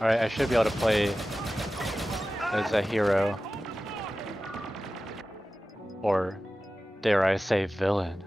Alright, I should be able to play as a hero. Or, dare I say, villain.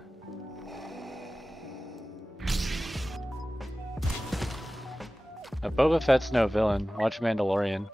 Uh, Boba Fett's no villain. Watch Mandalorian.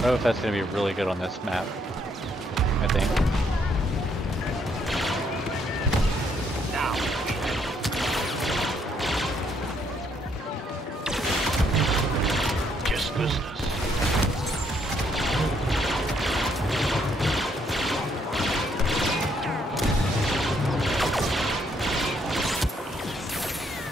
Boba Fett's gonna be really good on this map. I think.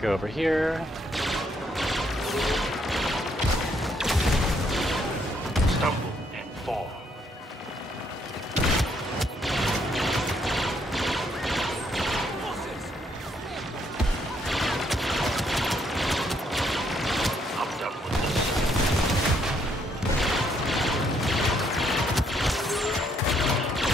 Go over here.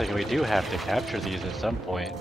Like we do have to capture these at some point.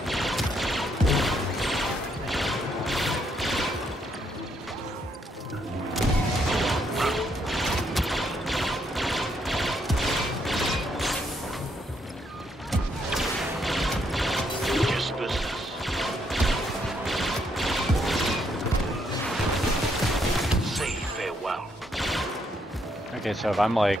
Okay, so if I'm like,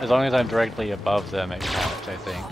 as long as I'm directly above them, it counts, I think.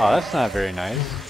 Oh, that's not very nice.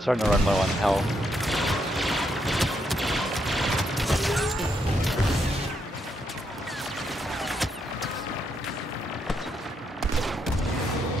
Starting to run low on health.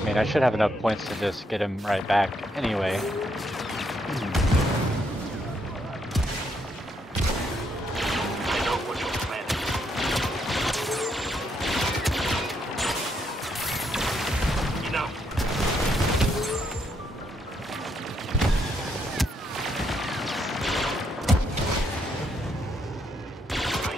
I mean, I should have enough points to just get him right back anyway.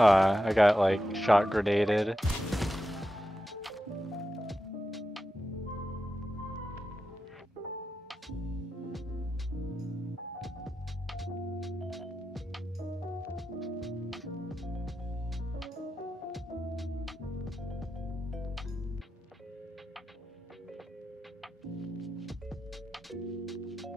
Uh, I got like shot grenaded.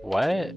What?